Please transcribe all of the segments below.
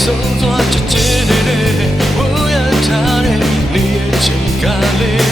ဆုံးသွားချစ်ချင်တယ်ဝူရထားတဲ့နေရဲ့ချိန်ကလေး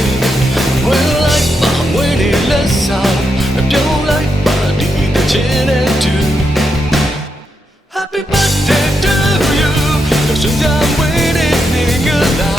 When life my way to let's out အပြုံးလိုက်ပါဒီတချင်တဲ့ to Happy birthday to you တို့စံကြွယ်တဲ့နေကလာ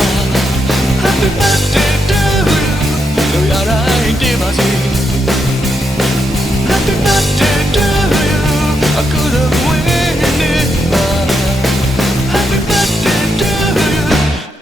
Happy birthday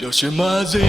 表现马子。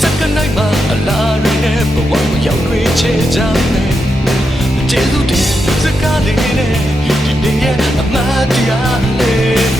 စက္ကနိုင်မှာအလားရင်းနဲ့ဘဝကိုရောက်ခွေချေကြမယ်ကျေးဇူးတင်စကားလေးနဲ့ဒီနေ့ရဲ့အမတ်တရားလေး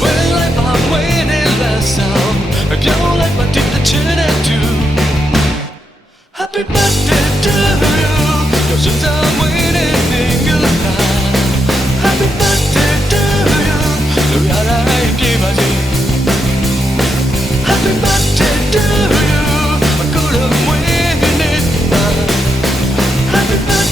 ဝဲလိုက်ပါဝဲနေလက်ဆောင်ပြောင်းလိုက်ပါတစ်ချင်တဲ့သူ Happy birthday to you 有生在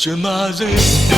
şaşırmazız.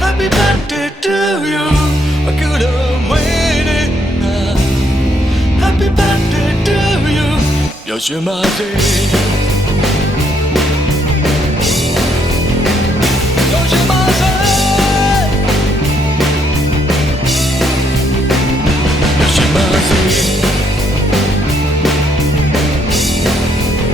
Happy birthday to you. I could Don't you, my dear?